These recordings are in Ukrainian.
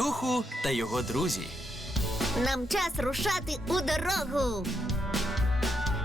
Юху та його друзі. Нам час рушати у дорогу.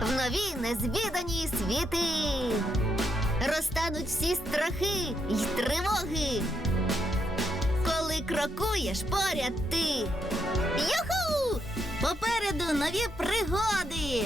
В нові незвідані світи. Розтануть всі страхи й тривоги. Коли крокуєш поряд ти. Юху! Попереду нові пригоди.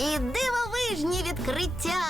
І дивовижні відкриття.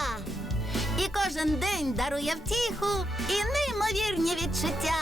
І кожен день дарує втіху і неймовірні відчуття.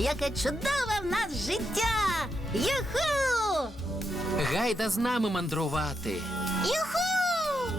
Яке чудове в нас життя! Юху! Гайда з нами мандрувати. Юху!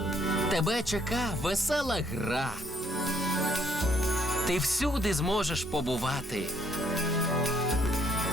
Тебе чека весела гра. Ти всюди зможеш побувати.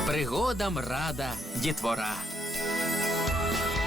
Пригодам рада дітвора.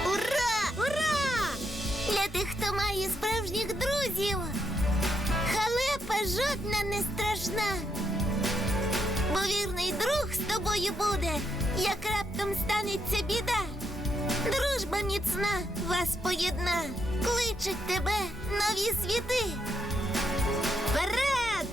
Ура! Ура! Для тих, хто має справжніх друзів. Халепа жодна не страшна. Бо вірний друг з тобою буде, як раптом станеться біда. Дружба міцна вас поєдна, кличуть тебе нові світи. Вперед!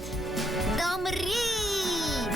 До мрій!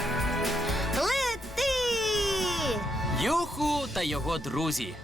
Лети! Юху та його друзі.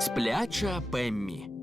Спляча Пеммі.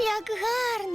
Як гарно.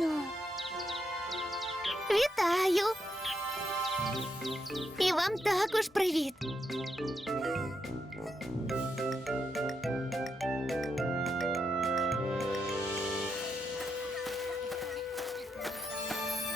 Вам також привіт.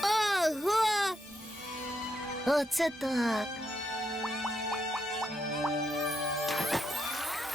Ого! Оце так.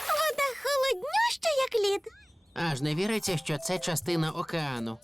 Вода холоднюща, як лід. Аж не віриться, що це частина океану.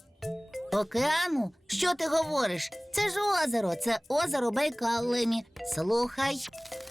Океану? Що ти говориш? Це ж озеро, це озеро Байкал-Лемі. Слухай.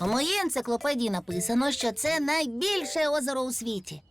У моїй енциклопедії написано, що це найбільше озеро у світі.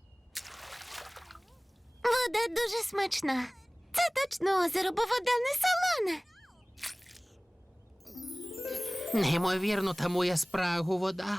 Вода дуже смачна. Це точно озеро, бо вода не солона. Неймовірно, тамує спрагу вода.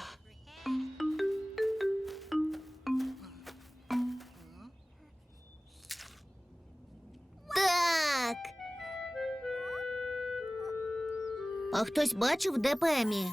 А хтось бачив, де Пемі?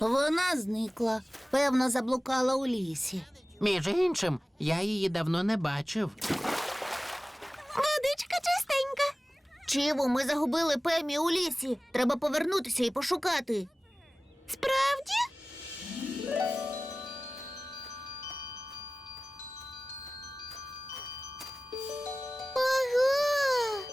Вона зникла. Певно, заблукала у лісі. Між іншим, я її давно не бачив. Водичка чистенька. Чіву, ми загубили Пемі у лісі. Треба повернутися і пошукати. Справді?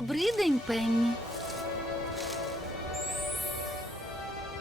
Добрий день, Пенні.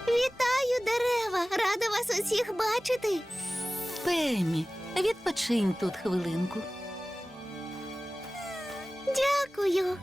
Вітаю, дерева! Рада вас усіх бачити. Пеммі, відпочинь тут хвилинку. Дякую.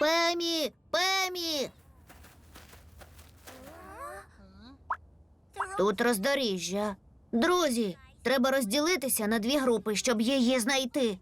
Пемі, Пемі. Тут роздоріжжя. Друзі, треба розділитися на дві групи, щоб її знайти.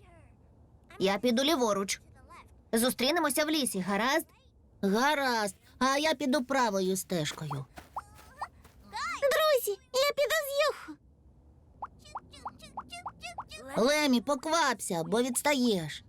Я піду ліворуч. Зустрінемося в лісі, гаразд? Гаразд. А я піду правою стежкою. Друзі, я піду з юху. Лемі, поквапся, бо відстаєш.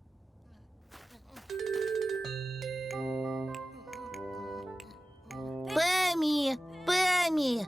Пемі, Пемі.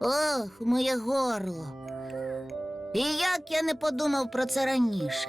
Ох, моє горло. І як я не подумав про це раніше.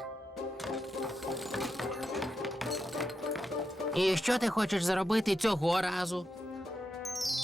І що ти хочеш зробити цього разу?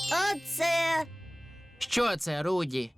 Оце Що це, Руді?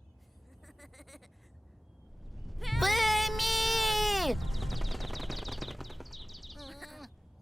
Пемі!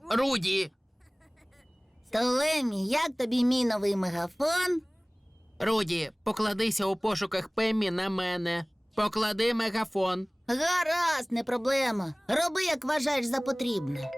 Руді! То Лемі, як тобі мій новий мегафон? Руді, покладися у пошуках Пеммі на мене. Поклади мегафон. Гаразд, не проблема. Роби, як вважаєш за потрібне.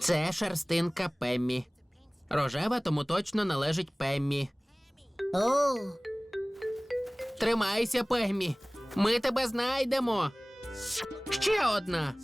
Це шерстинка Пеммі. Рожева тому точно належить Пеммі. О, Тримайся, Пеммі. Ми тебе знайдемо. Ще одна.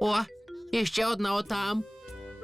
О, і ще одна отам.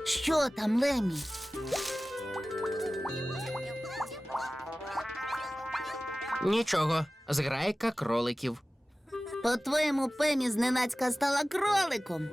що там, Лемі? Нічого, зграйка кроликів. По-твоєму, Пемі зненацька стала кроликом.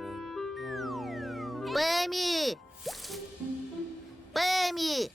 Пемі! Пемі!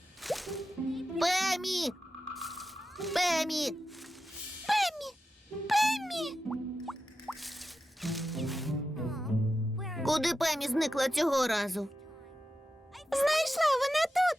Пемі! Пемі! Пемі! Пемі! Куди Пемі зникла цього разу? Знайшла вона тут.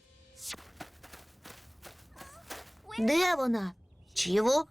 Де вона? Чіво?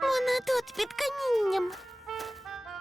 Вона тут під камінням.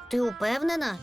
Ти упевнена?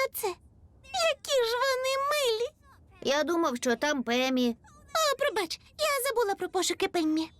На це. Які ж вони милі. Я думав, що там Пемі. О, пробач, я забула про пошуки Пеммі.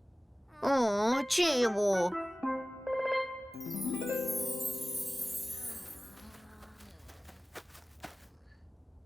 О, чиво.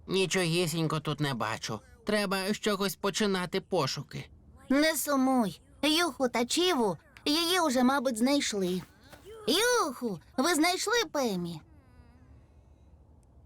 Нічогісінько тут не бачу. Треба з чогось починати пошуки. Не сумуй. Юху та Чіву її уже, мабуть, знайшли. Юху, ви знайшли Пемі?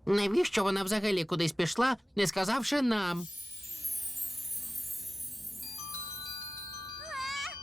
Навіщо вона взагалі кудись пішла, не сказавши нам?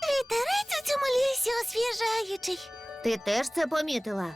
Вітерець у цьому лісі освіжаючий. Ти теж це помітила?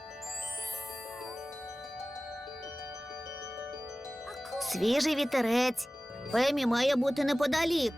Свіжий вітерець. Пемі має бути неподалік.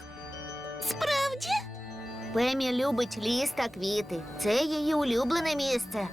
Справді? Пемі любить ліс та квіти. Це її улюблене місце.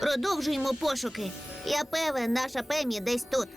Продовжуємо пошуки. Я певен, наша Пемі десь тут.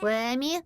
Пемі?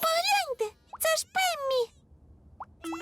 Погляньте, це ж Пеммі.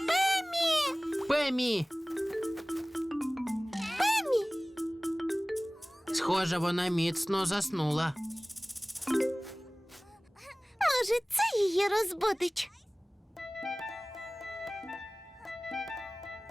Пеммі! Пемі! Схоже, вона міцно заснула. Може, це її розбудить.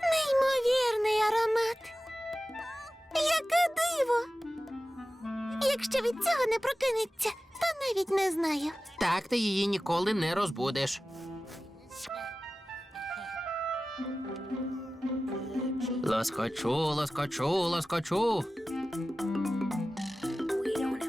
Неймовірний аромат. Яке диво. Якщо від цього не прокинеться, то навіть не знаю. Так ти її ніколи не розбудеш. Лоскочу, лоскочу, лоскочу.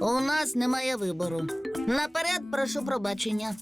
У нас немає вибору. Наперед прошу пробачення.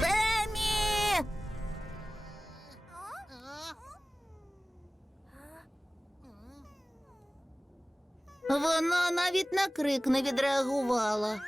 Пемі! Вона навіть на крик не відреагувала.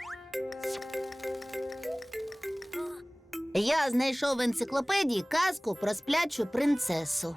Я знайшов в енциклопедії казку про сплячу принцесу.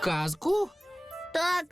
Казку? Так,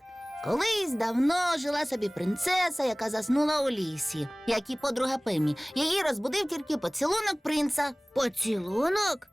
колись давно жила собі принцеса, яка заснула у лісі, як і подруга Пемі. Її розбудив тільки поцілунок принца. Поцілунок?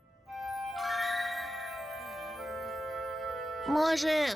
Може,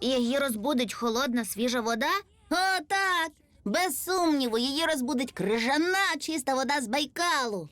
її розбудить холодна свіжа вода? О, так. Без сумніву, її розбудить крижана чиста вода з Байкалу.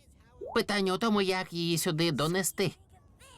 Питання у тому, як її сюди донести.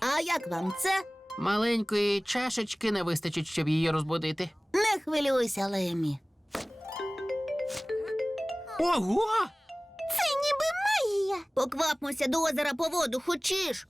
А як вам це? Маленької чашечки не вистачить, щоб її розбудити. Не хвилюйся, Лемі. Ого! Це ніби магія. Поквапмося до озера по воду, хочеш?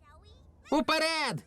Уперед!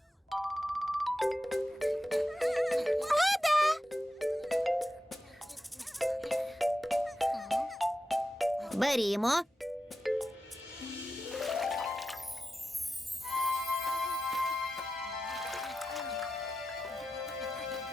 Берімо.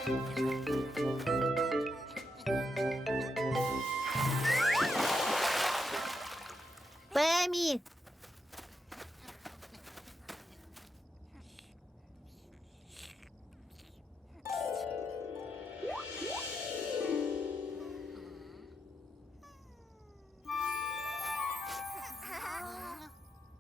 Пемі.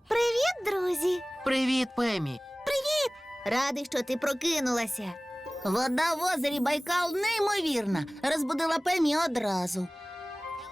Привіт, друзі. Привіт, Пемі. Радий, що ти прокинулася. Вода в озері Байкал неймовірна. Розбудила Пемі одразу.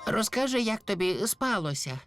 Розкажи, як тобі спалося.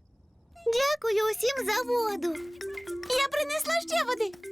Дякую усім за воду. Я принесла ще води.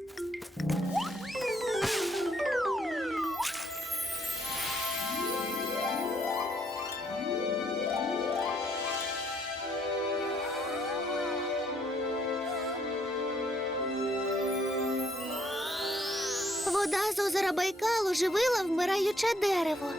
Озера Байкалу живила вмираюче дерево.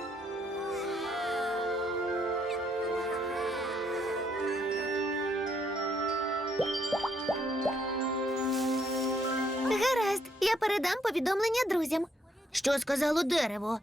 Гаразд, я передам повідомлення друзям. Що сказало дерево?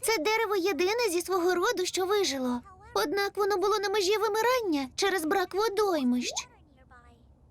Це дерево єдине зі свого роду, що вижило. Однак воно було на межі вимирання через брак водоймищ.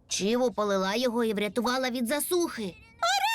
Чіву полила його і врятувала від засухи. Ура!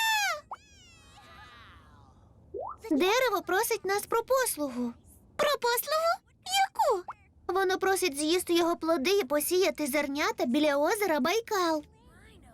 Дерево просить нас про послугу. Про послугу? Яку? Воно просить з'їсти його плоди і посіяти зернята біля озера Байкал.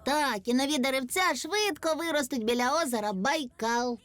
Так, і нові деревця швидко виростуть біля озера Байкал.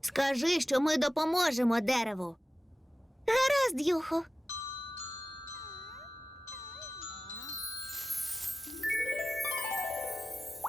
Скажи, що ми допоможемо дереву. Гаразд, Юхо.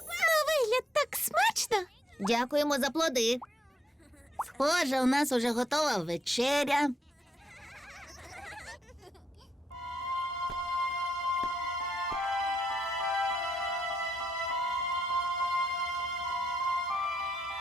На вигляд так смачно. Дякуємо за плоди. Схоже, у нас уже готова вечеря.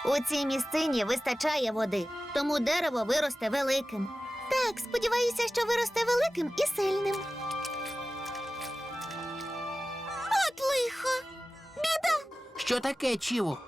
У цій місцині вистачає води, тому дерево виросте великим. Так, сподіваюся, що виросте великим і сильним. От лихо. Біда. Що таке, Чіву?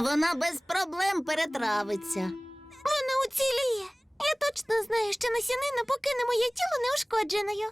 Вона без проблем перетравиться. Вона уціліє. Я точно знаю, що насінина покине моє тіло неушкодженою.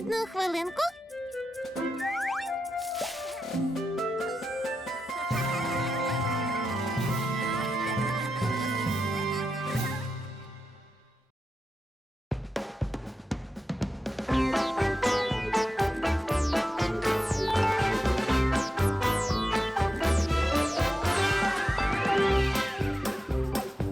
Одну хвилинку.